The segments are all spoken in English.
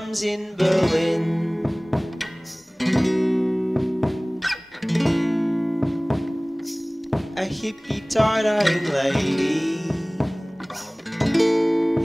drums in Berlin. A hippie tie-dyeing lady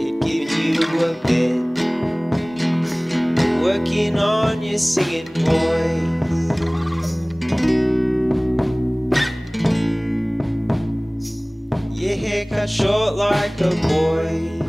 It gives you a bit working on your singing voice. Your hair cut short like a boy's.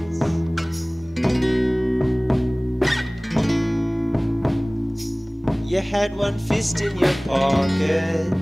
Had one fist in your pocket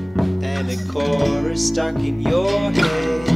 and a chorus stuck in your head.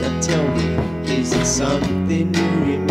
Now tell me, is it something you remember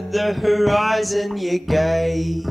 At the horizon you gaze.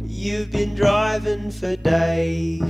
You've been driving for days.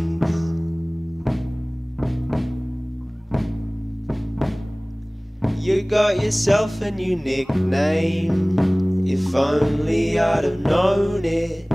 You got yourself a new nickname. If only I'd have known it.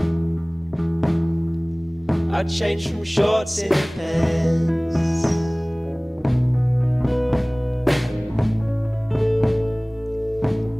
I changed from shorts into pants.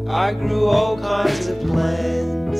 I grew all kinds of plants.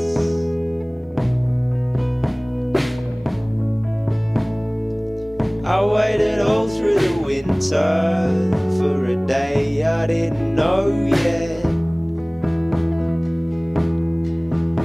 I waited all through the winter for a day I didn't know yet.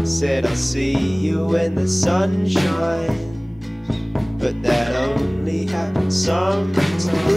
Said I'll see you when the sun shines, but that only happens sometimes.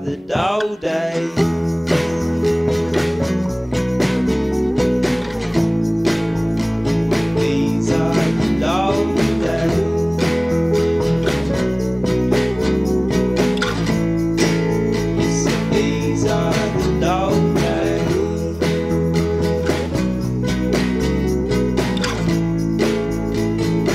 The dull days.